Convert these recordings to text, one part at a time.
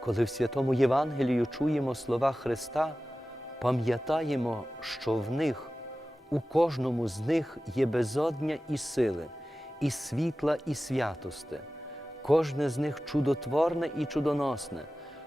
коли в святому Євангелію чуємо слова Христа, пам'ятаємо, що в них, у кожному з них є безодня і сили, і світла, і святости. Кожне з них чудотворне і чудоносне,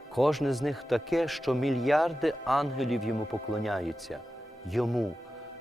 кожне з них таке, що мільярди ангелів йому поклоняються, йому,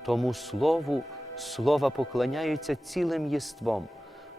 тому слову, слова поклоняються цілим єством,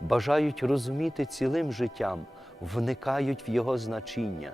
бажають розуміти цілим життям, вникають в його значення.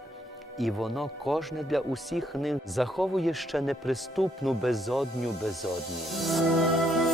І воно кожне для усіх них заховує ще неприступну безодню безодні.